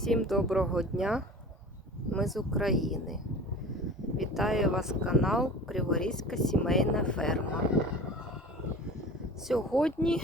Всім доброго дня! Ми з України. Вітаю вас канал Криворізька сімейна ферма. Сьогодні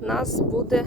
у нас буде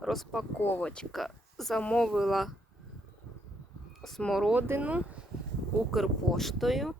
розпаковочка. Замовила смородину Укрпоштою.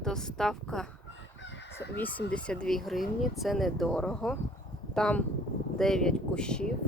Доставка 82 гривні, це недорого. Там 9 кущів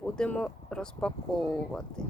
будемо розпаковувати.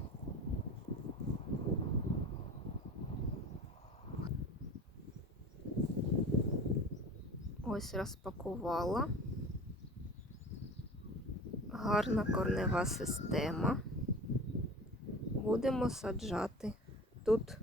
Ось розпакувала. Гарна корнева система. Будемо саджати. Тут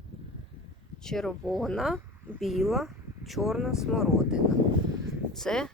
червона, біла, чорна смородина. Це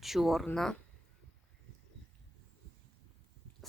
чорна.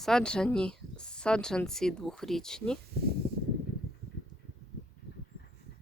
Саджані, саджанці двохрічні,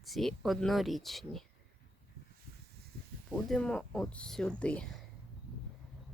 ці однорічні. Будемо от сюди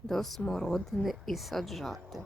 до смородини і саджати.